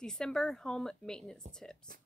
December home maintenance tips.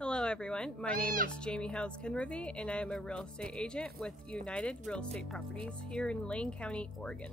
Hello everyone, my name is Jamie Howes Kenworthy and I am a real estate agent with United Real Estate Properties here in Lane County, Oregon.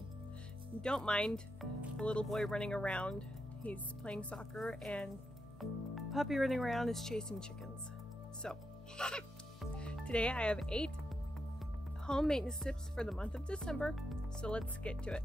Don't mind the little boy running around. He's playing soccer and puppy running around is chasing chickens. So, today I have eight home maintenance tips for the month of December, so let's get to it.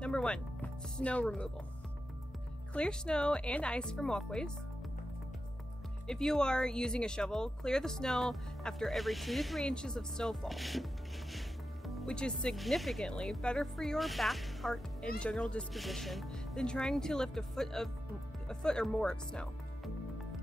Number one, snow removal. Clear snow and ice from walkways. If you are using a shovel, clear the snow after every two to three inches of snowfall, which is significantly better for your back, heart, and general disposition than trying to lift a foot of a foot or more of snow.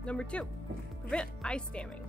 Number two, prevent ice damming.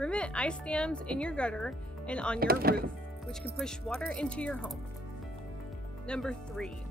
Prevent ice dams in your gutter and on your roof, which can push water into your home. Number three,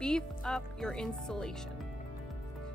beef up your insulation.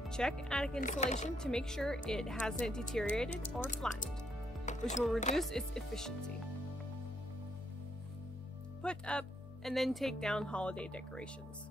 Check attic insulation to make sure it hasn't deteriorated or flattened, which will reduce its efficiency. Put up and then take down holiday decorations.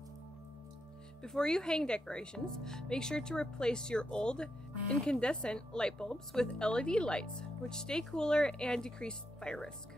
Before you hang decorations, make sure to replace your old incandescent light bulbs with LED lights, which stay cooler and decrease fire risk.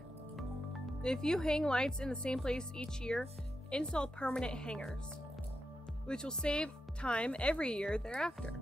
If you hang lights in the same place each year, install permanent hangers, which will save time every year thereafter.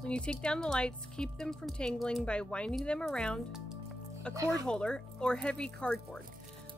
When you take down the lights, keep them from tangling by winding them around a cord holder or heavy cardboard,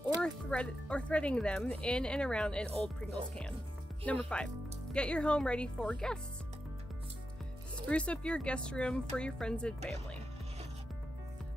or thread or threading them in and around an old Pringles can. Number five, get your home ready for guests. Spruce up your guest room for your friends and family.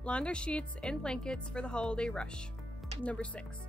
Launder sheets and blankets for the holiday rush. Number six,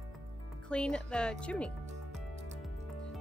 clean the chimney.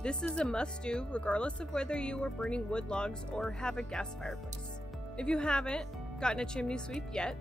This is a must do regardless of whether you are burning wood logs or have a gas fireplace. If you haven't gotten a chimney sweep yet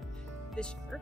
this year,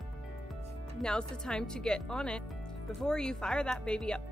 now's the time to get on it before you fire that baby up.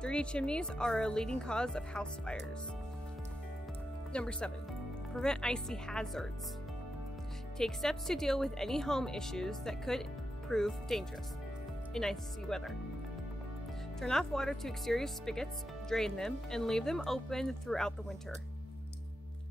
Dirty chimneys are a leading cause of house fires. Number seven, prevent icy hazards. Take steps to deal with any home issues that could prove dangerous in icy weather. Turn off water to exterior spigots, drain them, and leave them open throughout the winter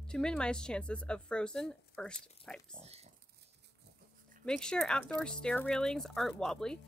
to minimize chances of frozen burst pipes. Make sure outdoor stair railings aren't wobbly,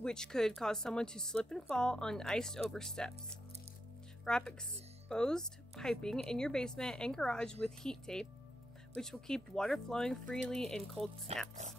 which could cause someone to slip and fall on iced over steps. Wrap exposed piping in your basement and garage with heat tape, which will keep water flowing freely in cold snaps.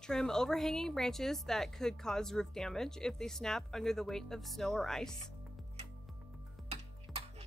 Trim overhanging branches that could cause roof damage if they snap under the weight of snow or ice.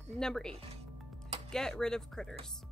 Number 8. Get rid of critters.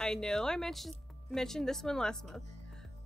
I know I mentioned mentioned this one last month,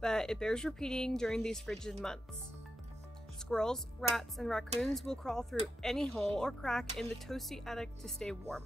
but it bears repeating during these frigid months. Squirrels, rats, and raccoons will crawl through any hole or crack in the toasty attic to stay warm.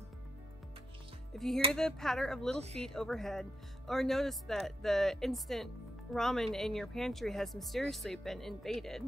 If you hear the patter of little feet overhead, or notice that the instant ramen in your pantry has mysteriously been invaded,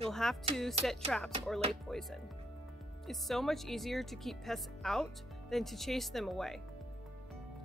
you'll have to set traps or lay poison. It's so much easier to keep pests out than to chase them away.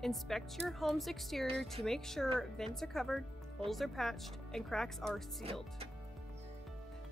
Inspect your home's exterior to make sure vents are covered, holes are patched, and cracks are sealed.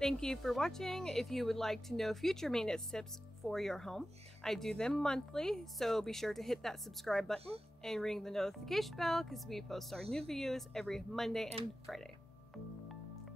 Thank you for watching. If you would like to know future maintenance tips for your home, I do them monthly, so be sure to hit that subscribe button and ring the notification bell because we post our new videos every Monday and Friday.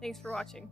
Thanks for watching.